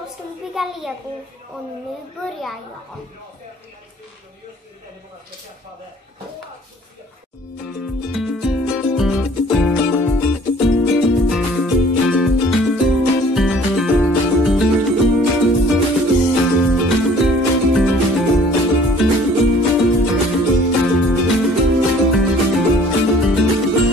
de ska bygga lego och nu börjar jag.